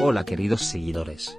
Hola queridos seguidores.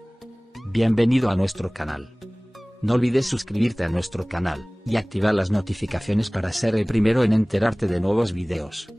Bienvenido a nuestro canal. No olvides suscribirte a nuestro canal, y activar las notificaciones para ser el primero en enterarte de nuevos videos.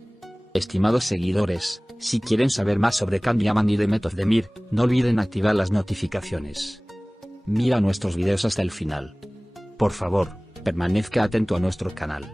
Estimados seguidores, si quieren saber más sobre Khan Yaman y Demet of Demir, no olviden activar las notificaciones. Mira nuestros videos hasta el final. Por favor, permanezca atento a nuestro canal.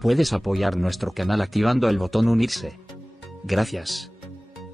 Puedes apoyar nuestro canal activando el botón unirse. Gracias.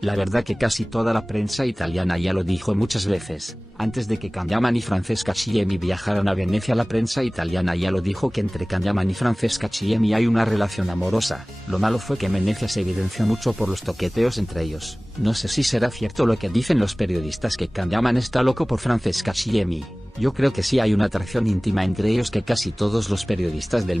La verdad que casi toda la prensa italiana ya lo dijo muchas veces, antes de que Canyaman y Francesca Chiemi viajaran a Venecia la prensa italiana ya lo dijo que entre Canyaman y Francesca Chiemi hay una relación amorosa, lo malo fue que Venecia se evidenció mucho por los toqueteos entre ellos, no sé si será cierto lo que dicen los periodistas que Canyaman está loco por Francesca Chiemi, yo creo que sí hay una atracción íntima entre ellos que casi todos los periodistas del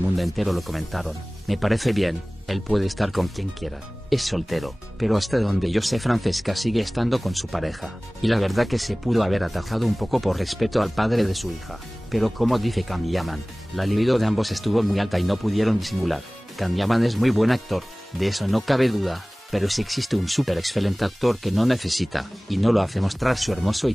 mundo entero lo comentaron, me parece bien, él puede estar con quien quiera, es soltero, pero hasta donde yo sé Francesca sigue estando con su pareja, y la verdad que se pudo haber atajado un poco por respeto al padre de su hija, pero como dice Cam Yaman, la libido de ambos estuvo muy alta y no pudieron disimular, Cam Yaman es muy buen actor, de eso no cabe duda, pero si existe un súper excelente actor que no necesita, y no lo hace mostrar su hermoso y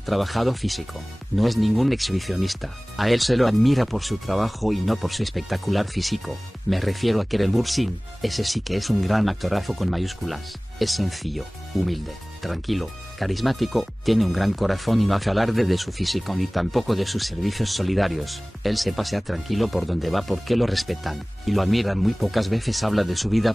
trabajado físico, no es ningún exhibicionista, a él se lo admira por su trabajo y no por su espectacular físico, me refiero a Kerem Bursin, ese sí que es un gran actorazo con mayúsculas, es sencillo, humilde, tranquilo, carismático, tiene un gran corazón y no hace alarde de su físico ni tampoco de sus servicios solidarios, él se pasea tranquilo por donde va porque lo respetan, y lo admiran muy pocas veces habla de su vida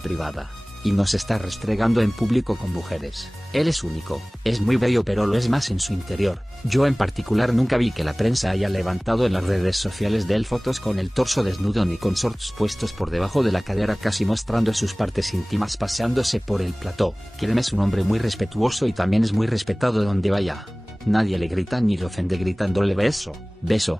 privada, y no se está restregando en público con mujeres. Él es único, es muy bello pero lo es más en su interior. Yo en particular nunca vi que la prensa haya levantado en las redes sociales de él fotos con el torso desnudo ni con shorts puestos por debajo de la cadera casi mostrando sus partes íntimas paseándose por el plató. Kerem es un hombre muy respetuoso y también es muy respetado donde vaya. Nadie le grita ni le ofende gritándole beso, beso,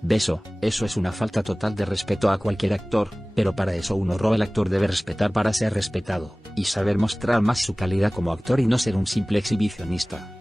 beso, eso es una falta total de respeto a cualquier actor, pero para eso uno roba el actor debe respetar para ser respetado, y saber mostrar más su calidad como actor y no ser un simple exhibicionista.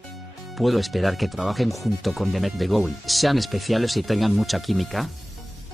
¿Puedo esperar que trabajen junto con Demet de Gaulle, sean especiales y tengan mucha química?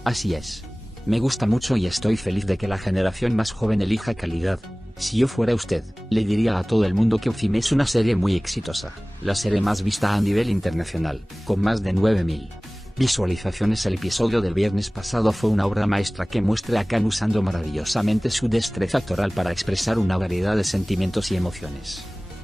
Así es. Me gusta mucho y estoy feliz de que la generación más joven elija calidad, si yo fuera usted, le diría a todo el mundo que Ufim es una serie muy exitosa, la serie más vista a nivel internacional, con más de 9000 visualizaciones. El episodio del viernes pasado fue una obra maestra que muestra a Khan usando maravillosamente su destreza actoral para expresar una variedad de sentimientos y emociones.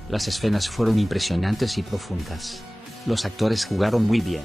Las escenas fueron impresionantes y profundas. Los actores jugaron muy bien.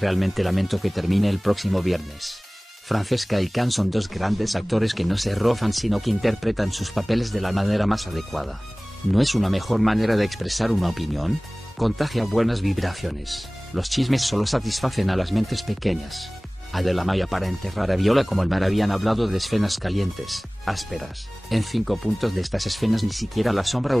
Realmente lamento que termine el próximo viernes. Francesca y Khan son dos grandes actores que no se rofan sino que interpretan sus papeles de la manera más adecuada. ¿No es una mejor manera de expresar una opinión? Contagia buenas vibraciones, los chismes solo satisfacen a las mentes pequeñas. Adela Maya para enterrar a Viola como el mar habían hablado de escenas calientes, ásperas. En cinco puntos de estas escenas ni siquiera la sombra o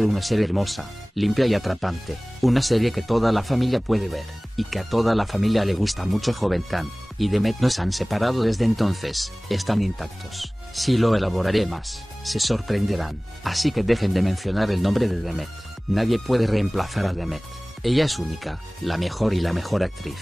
una serie hermosa, limpia y atrapante, una serie que toda la familia puede ver, y que a toda la familia le gusta mucho Joven Khan, y Demet no se han separado desde entonces, están intactos. Si lo elaboraré más, se sorprenderán, así que dejen de mencionar el nombre de Demet, nadie puede reemplazar a Demet. Ella es única, la mejor y la mejor actriz.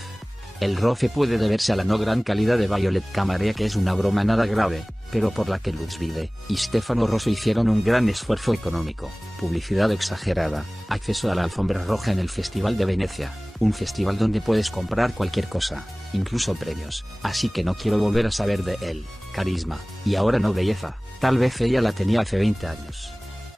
El roce puede deberse a la no gran calidad de Violet Camaré que es una broma nada grave, pero por la que Luz Vide y Stefano Rosso hicieron un gran esfuerzo económico, publicidad exagerada, acceso a la alfombra roja en el Festival de Venecia, un festival donde puedes comprar cualquier cosa, incluso premios, así que no quiero volver a saber de él, carisma, y ahora no belleza, tal vez ella la tenía hace 20 años.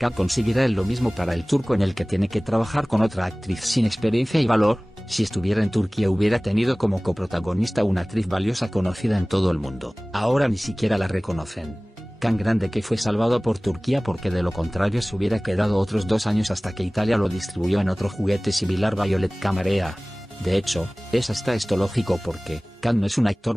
K conseguirá lo mismo para el turco en el que tiene que trabajar con otra actriz sin experiencia y valor, si estuviera en Turquía hubiera tenido como coprotagonista una actriz valiosa conocida en todo el mundo. Ahora ni siquiera la reconocen. Tan grande que fue salvado por Turquía porque de lo contrario se hubiera quedado otros dos años hasta que Italia lo distribuyó en otro juguete similar Violet Camarea. De hecho, es hasta esto lógico porque, Khan no es un actor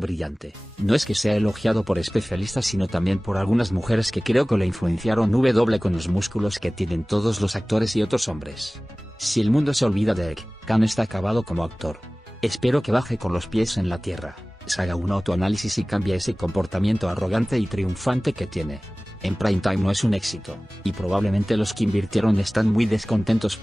brillante. No es que sea elogiado por especialistas sino también por algunas mujeres que creo que le influenciaron W con los músculos que tienen todos los actores y otros hombres. Si el mundo se olvida de él, Khan está acabado como actor. Espero que baje con los pies en la tierra, haga un autoanálisis y cambie ese comportamiento arrogante y triunfante que tiene. En prime time no es un éxito, y probablemente los que invirtieron están muy descontentos.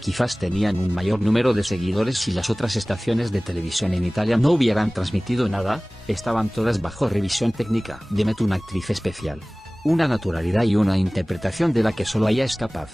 Quizás tenían un mayor número de seguidores si las otras estaciones de televisión en Italia no hubieran transmitido nada, estaban todas bajo revisión técnica. Demet una actriz especial. Una naturalidad y una interpretación de la que solo ella es capaz.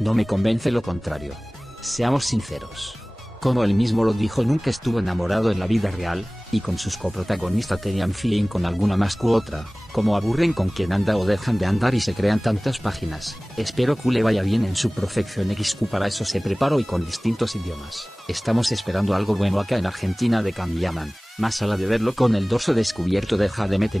No me convence lo contrario. Seamos sinceros. Como él mismo lo dijo nunca estuvo enamorado en la vida real, y con sus coprotagonistas tenían feeling con alguna más que otra, como aburren con quien anda o dejan de andar y se crean tantas páginas. Espero que le vaya bien en su perfección XQ para eso se preparo y con distintos idiomas. Estamos esperando algo bueno acá en Argentina de Yaman, más a la de verlo con el dorso descubierto de meter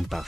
en paz.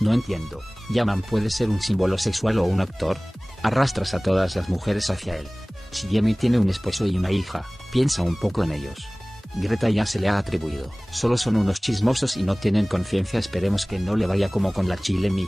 No entiendo, ¿Yaman puede ser un símbolo sexual o un actor? Arrastras a todas las mujeres hacia él. Chiyemi tiene un esposo y una hija, piensa un poco en ellos. Greta ya se le ha atribuido. Solo son unos chismosos y no tienen conciencia esperemos que no le vaya como con la Chilemi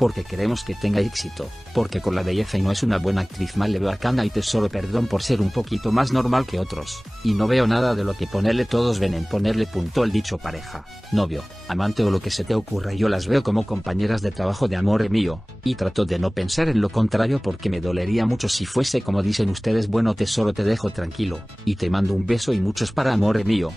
porque queremos que tenga éxito, porque con la belleza y no es una buena actriz mal le veo a Kana y tesoro perdón por ser un poquito más normal que otros, y no veo nada de lo que ponerle todos ven en ponerle punto el dicho pareja, novio, amante o lo que se te ocurra. Yo las veo como compañeras de trabajo de amor mío, y trato de no pensar en lo contrario porque me dolería mucho si fuese como dicen ustedes bueno tesoro te dejo tranquilo, y te mando un beso y muchos para amor mío,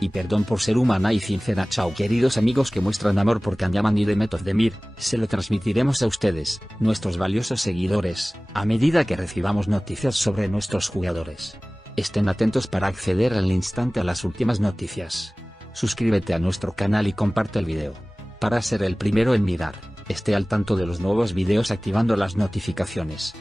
y perdón por ser humana y sincera chao queridos amigos que muestran amor por Kanyaman y de Method de Mir, se lo transmitiremos a ustedes, nuestros valiosos seguidores, a medida que recibamos noticias sobre nuestros jugadores. Estén atentos para acceder al instante a las últimas noticias. Suscríbete a nuestro canal y comparte el video. Para ser el primero en mirar, esté al tanto de los nuevos videos activando las notificaciones.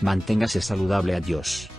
Manténgase saludable adiós.